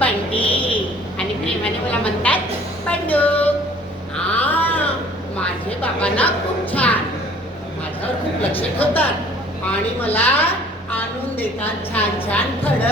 बंडी आणि प्रेमाने मला म्हणतात हा माझे बाबा ना खूप छान. माझ्यावर खूप लक्ष ठेवतात. आणि मला आणून देतात छान छान फळ.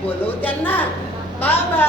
बोलवू त्यांना. बाबा.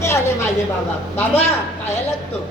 ते आले माझे बाबा. बाबा पाया लागतो.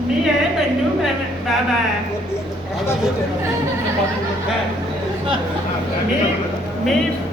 मी आहे बाबा. बाबा. मी मी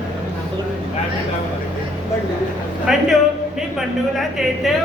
बंडू मी बंडूला देतो.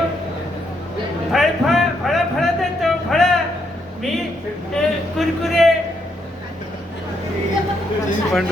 फळ फळ फळ फळ देतो फळ. मी कुरकुरे.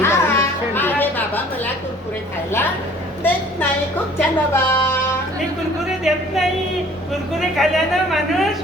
हा, माझे बाबा मला कुरकुरे खायला देत नाही. खूप छान बाबा. मी कुरकुरे देत नाही. कुरकुरे खाल्ल्यानं माणूस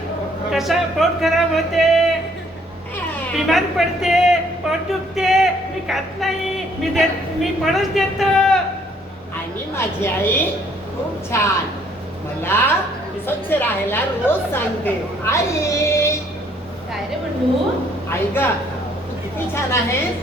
कसा पोट खराब होते. बिमार पडते पोट दुखते. मी खात नाही. मी देत मी फळच देतो. आणि माझी आई खूप छान. मला स्वच्छ राहायला रोज सांगते. आई! काय रे बंडू? आई ग तू किती छान आहेस.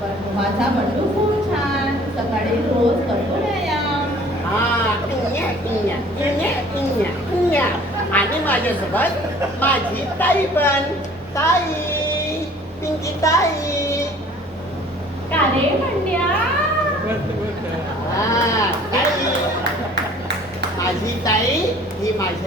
पण माझा बंडू खूप छान. सकाळी रोज करतो व्यायाम. हा इन्या. आणि माझ्यासोबत माझी ताई पण. ताई पिंकी ताई. का रे बंड्या?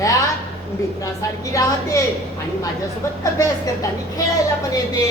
माझ्या मित्रासारखी राहते आणि माझ्यासोबत अभ्यास करते आणि खेळायला पण येते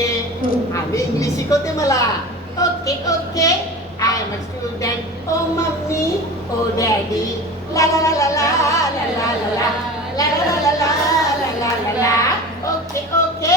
आम्ही इंग्लिश शिकवते मला okay okay I am student oh mummy oh daddy ला ला ला ला ला ला ला ला ला ला ला ला ला ला okay okay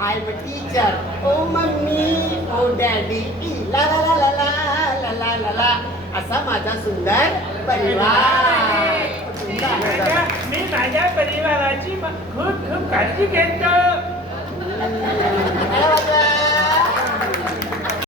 I am teacher oh mummy oh daddy ला ला ला ला ला ला ला ला असा माझा सुंदर परिवार माझ्या- परिवाराची खूप खूप काळजी घेतो.